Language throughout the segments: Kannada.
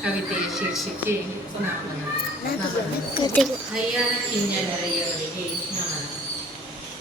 ಕವಿತೆಯ ಶೀರ್ಷಿಕೆ ಸ್ನಾಪನ ಹಯ್ಯಾರ ಕಿಂಜನರಯ್ಯವರಿಗೆ ನಮನ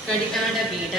ಕಡಿನಾಡ ಬೀಡ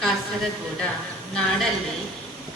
ಕಾಸರಗೋಡ ನಾಡಲ್ಲಿ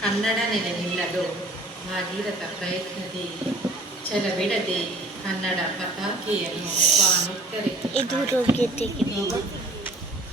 ಕನ್ನಡ ನೆಲೆ ನಿಲ್ಲಲು ಭಾಗೀರಥ ಪ್ರಯತ್ನದಿ ಛಲಬಿಡದೆ ಕನ್ನಡ ಪತಾಕೆಯನ್ನು ರೋಗ್ಯತೆಗೆ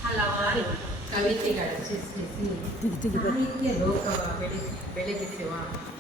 ಹಲವಾರು ಕವಿತೆಗಳ ಸೃಷ್ಟಿಸಿ ಸಾಹಿತ್ಯ ಲೋಕವ ಬೆಳೆಸಿ ಬೆಳಗಿಸುವ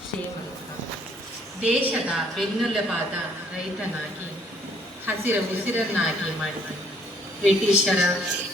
ಶ್ರೀಮಂತ. ದೇಶದ ಬೆನ್ನೆಲುಬಾದ ರೈತನಾಗಿ ಹಸಿರ ಉಸಿರನ್ನಾಗಿ ಮಾಡಿ ಬ್ರಿಟಿಷರ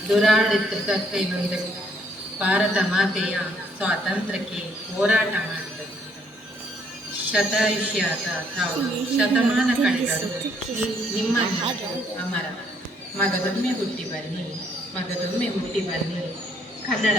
ದುರಾಡಳಿತಕ್ಕೆ ನೊಂದ ಭಾರತ ಮಾತೆಯ ಸ್ವಾತಂತ್ರ್ಯಕ್ಕೆ ಹೋರಾಟ ಮಾಡಿದರು ಶತಾಯುಷ್ಯಾತ ತಾವು ಶತಮಾನ ಕಳೆದರು ನಿಮ್ಮ ಅಮರ. ಮಗದೊಮ್ಮೆ ಹುಟ್ಟಿ ಬನ್ನಿ ಮಗದೊಮ್ಮೆ ಹುಟ್ಟಿ ಬನ್ನಿ. ಕನ್ನಡ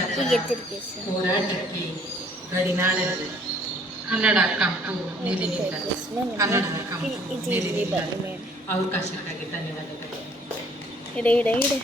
ಹೋರಾಟಕ್ಕೆ ಗಡಿನಾಡಲ್ಲಿ ಕನ್ನಡ ಕಂಪು ನೆಲೆ ನಿಲ್ಲಲು ಕನ್ನಡದ ಕಂಪು ಇದು ನೆಲೆ ಇಲ್ಲಿ ನಿಲ್ಲಲು ಬನ್ನಿ ಮೇಡಮ್ ಅವಕಾಶಕ್ಕಾಗಿ ಧನ್ಯವಾದಗಳು ಇಡೆ ಇಡೆ ಇಡೆ